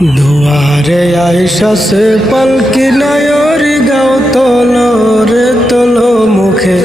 দুয়ারে আইসা সে পালকি নায়রি গাও তোলো রে তোলো মুখে।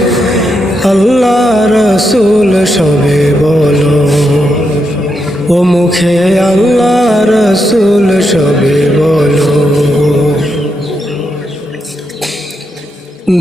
আল্লাহ রসুল সবে বলো। ও মুখে আল্লাহ রসুল সবে বলো।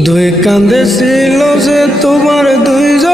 দুই কান্দে ছিল যে তোমার দুইজন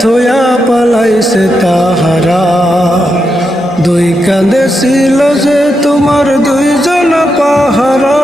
থইয়া পালাইছে তাহারা। দুই কান্দে ছিল যে তোমার দুইজন পাহারা।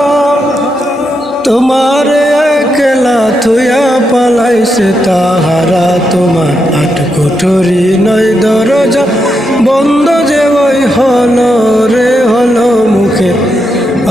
তোমার একলা থইয়া পালাইছে তাহারা। তোমার আট কুঠুরি নয় দরজা বন্ধ যে ওই হলো রে, হলো মুখে।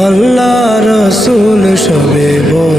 আল্লাহ রসুল সবে বলো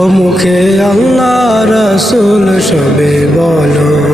ও মুখে আল্লাহ রসুল সবে বলো।